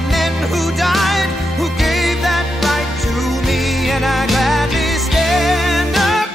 the men who died, who gave that right to me. And I gladly stand up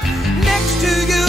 next to you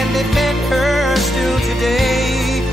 and defend her still today.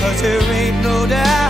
Cause there ain't no doubt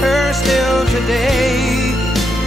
her still today.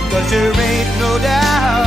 Cause there ain't no doubt